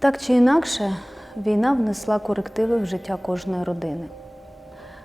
Так чи інакше, війна внесла корективи в життя кожної родини.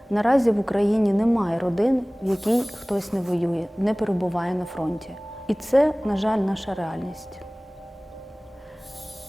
Наразі в Україні немає родин, в якій хтось не воює, не перебуває на фронті. І це, на жаль, наша реальність.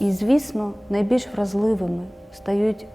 І, звісно, найбільш вразливими стають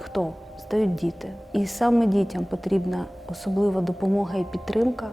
хто? Стають діти. І саме дітям потрібна особлива допомога і підтримка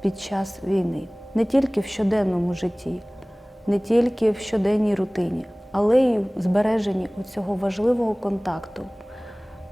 під час війни. Не тільки в щоденному житті, не тільки в щоденній рутині, але й збереженні цього важливого контакту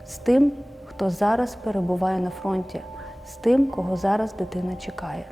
з тим, хто зараз перебуває на фронті, з тим, кого зараз дитина чекає.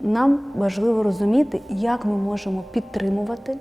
Нам важливо розуміти, як ми можемо підтримувати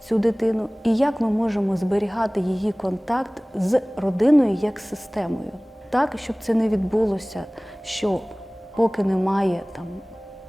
цю дитину і як ми можемо зберігати її контакт з родиною як системою. Так, щоб це не відбулося, що поки немає там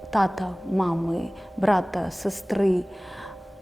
тата, мами, брата, сестри,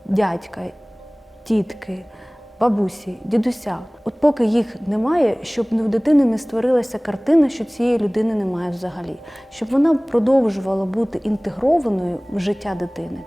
дядька, тітки, бабусі, дідуся. От поки їх немає, щоб в дитини не створилася картина, що цієї людини немає взагалі, щоб вона продовжувала бути інтегрованою в життя дитини.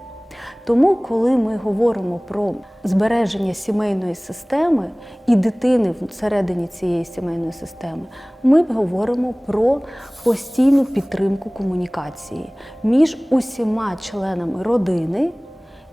Тому, коли ми говоримо про збереження сімейної системи і дитини всередині цієї сімейної системи, ми говоримо про постійну підтримку комунікації між усіма членами родини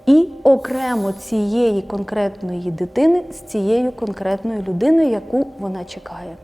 і окремо цієї конкретної дитини з цією конкретною людиною, яку вона чекає.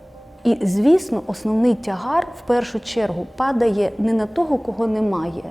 І, звісно, основний тягар в першу чергу падає не на того, кого немає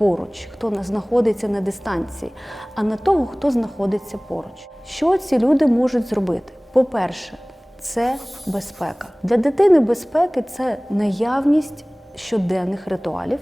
поруч, хто знаходиться на дистанції, а на того, хто знаходиться поруч. Що ці люди можуть зробити? По-перше, це безпека. Для дитини безпеки це наявність щоденних ритуалів,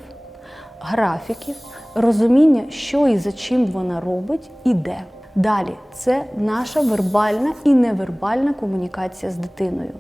графіків, розуміння, що і за чим вона робить і де. Далі це наша вербальна і невербальна комунікація з дитиною.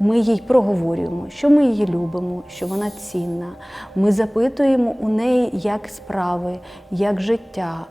Ми їй проговорюємо, що ми її любимо, що вона цінна. Ми запитуємо у неї, як справи, як життя,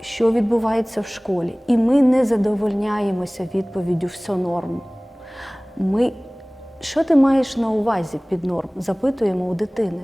що відбувається в школі. І ми не задовольняємося відповіддю все норм. Ми, що ти маєш на увазі під норм? Запитуємо у дитини,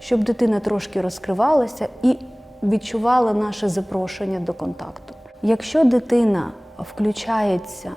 щоб дитина трошки розкривалася і відчувала наше запрошення до контакту. Якщо дитина включається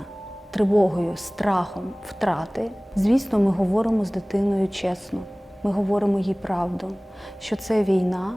тривогою, страхом втрати, звісно, ми говоримо з дитиною чесно. Ми говоримо їй правду, що це війна,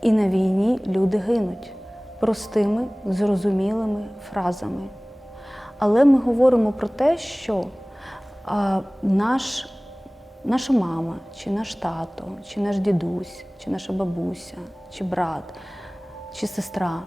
і на війні люди гинуть простими, зрозумілими фразами. Але ми говоримо про те, що а, наш, наша мама, чи наш тато, чи наш дідусь, чи наша бабуся, чи брат, чи сестра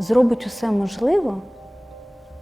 зробить усе можливе,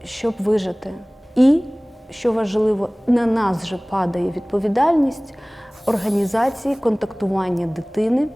щоб вижити. І, що важливо, на нас же падає відповідальність організації контактування дитини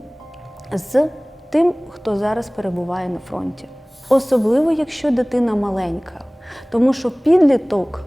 з тим, хто зараз перебуває на фронті. Особливо, якщо дитина маленька, тому що підліток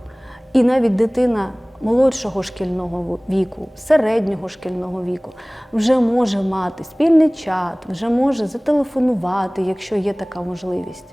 і навіть дитина молодшого шкільного віку, середнього шкільного віку вже може мати спільний чат, вже може зателефонувати, якщо є така можливість.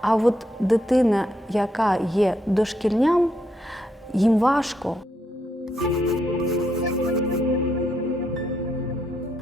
А от дитина, яка є дошкільням, їм важко.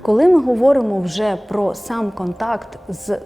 Коли ми говоримо вже про сам контакт з, е,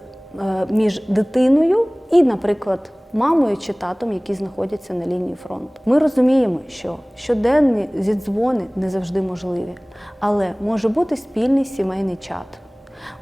між дитиною і, наприклад, мамою чи татом, які знаходяться на лінії фронту, ми розуміємо, що щоденні зідзвони не завжди можливі, але може бути спільний сімейний чат,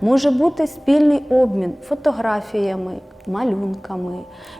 може бути спільний обмін фотографіями, малюнками,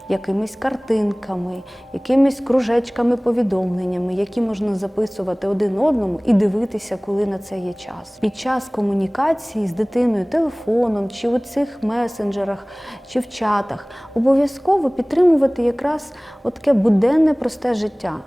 якимись картинками, якимись кружечками, повідомленнями, які можна записувати один одному і дивитися, коли на це є час. Під час комунікації з дитиною телефоном, чи у цих месенджерах, чи в чатах, обов'язково підтримувати якраз таке буденне просте життя.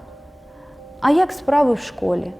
А як справи в школі?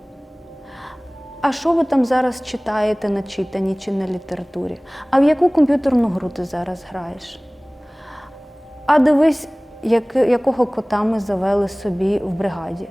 А що ви там зараз читаєте на читанні чи на літературі? А в яку комп'ютерну гру ти зараз граєш? А дивись, як, якого кота ми завели собі в бригаді.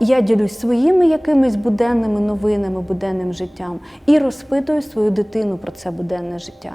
Я ділюсь своїми якимись буденними новинами, буденним життям і розпитую свою дитину про це буденне життя.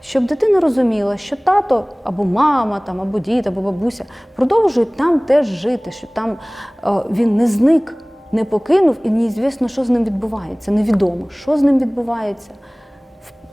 Щоб дитина розуміла, що тато або мама, там, або дід, або бабуся продовжують там теж жити, що там е, він не зник, не покинув і неізвісно, що з ним відбувається. Невідомо, що з ним відбувається.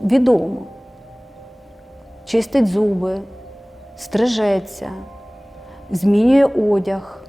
Відомо. Чистить зуби, стрижеться, змінює одяг,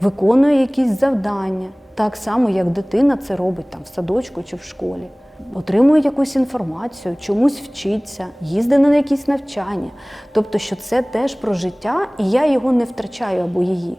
виконує якісь завдання, так само, як дитина це робить там в садочку чи в школі. Отримує якусь інформацію, чомусь вчиться, їздить на якісь навчання. Тобто, що це теж про життя, і я його не втрачаю або її.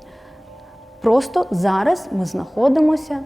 Просто зараз ми знаходимося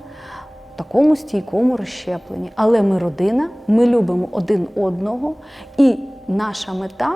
в такому стійкому розщепленні. Але ми родина, ми любимо один одного, і наша мета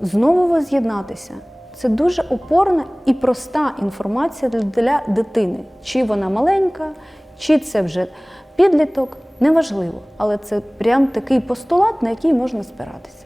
знову воз'єднатися. Це дуже опорна і проста інформація для дитини. Чи вона маленька, чи це вже підліток, неважливо. Але це прям такий постулат, на який можна спиратися.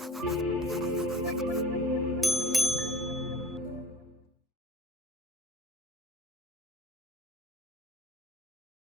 Thank you.